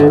Bu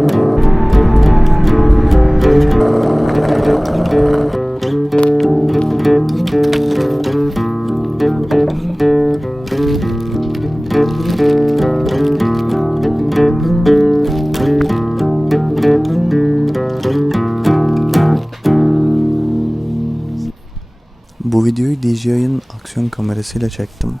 videoyu DJI'ın aksiyon kamerasıyla çektim.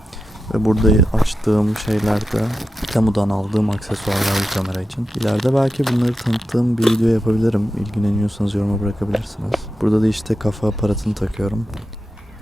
Ve burada açtığım şeylerde Temu'dan aldığım aksesuarlar bu kamera için. İleride belki bunları tanıttığım bir video yapabilirim. İlgileniyorsanız yoruma bırakabilirsiniz. Burada da işte kafa aparatını takıyorum.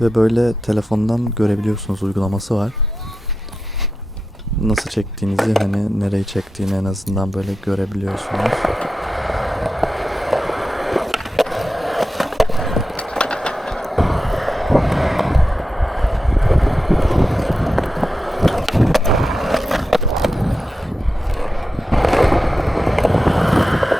Ve böyle telefondan görebiliyorsunuz uygulaması var. Nasıl çektiğinizi hani nereyi çektiğini en azından böyle görebiliyorsunuz.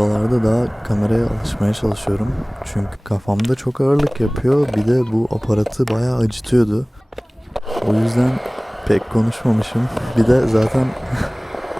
Buralarda da kameraya alışmaya çalışıyorum. Çünkü kafamda çok ağırlık yapıyor. Bir de bu aparatı bayağı acıtıyordu. O yüzden pek konuşmamışım. Bir de zaten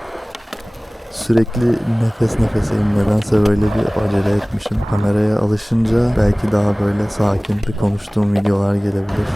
sürekli nefes nefeseyim. Nedense böyle bir acele etmişim. Kameraya alışınca belki daha böyle sakin bir konuştuğum videolar gelebilir.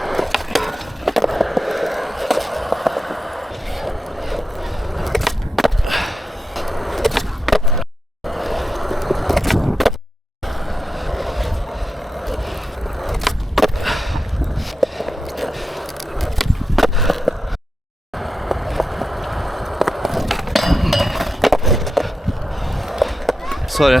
Sorry.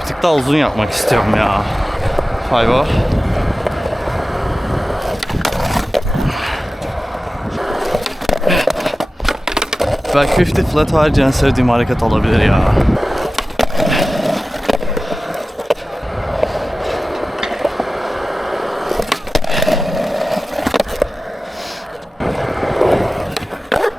Bir tık daha uzun yapmak istiyorum ya. Five Belki 50 flat harici en sevdiğim hareket olabilir ya.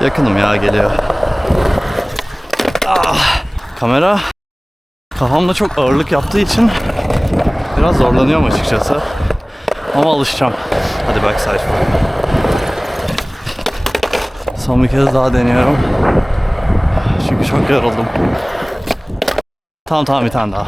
Yakınım ya geliyor. Ah, kamera kafamda çok ağırlık yaptığı için biraz zorlanıyorum açıkçası. Ama alışacağım. Hadi backside. Son bir kez daha deniyorum. Çünkü çok yoruldum. Tamam tamam bir tane daha.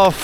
Of.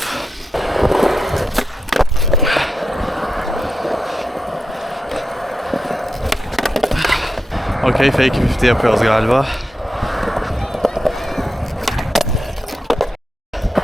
Okey fake 50 yapıyoruz galiba.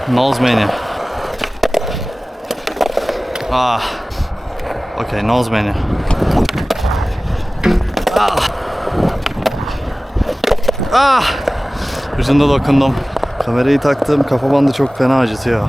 Nose menu. Ah. Okey nose menu. Ah. Ah. Ucunda dokundum. Kamerayı taktım. Kafa bandı çok fena acıtıyor.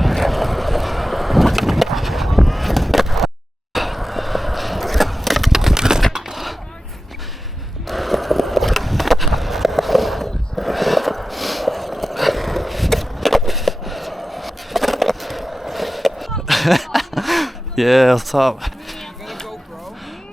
yeah, what's up?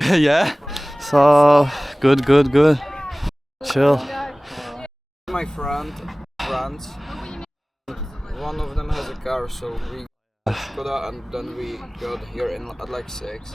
yeah. So good, good, good. Chill. my friend friends one of them has a car, so we got Skoda and then we got here in, at like 6.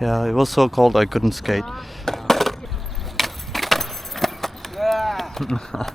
Yeah, it was so cold I couldn't skate. Yeah.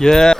Yeah.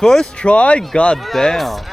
first try? God damn.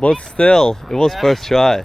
But still, it was first try.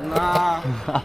Nah.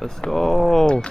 Let's go.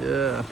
Yeah.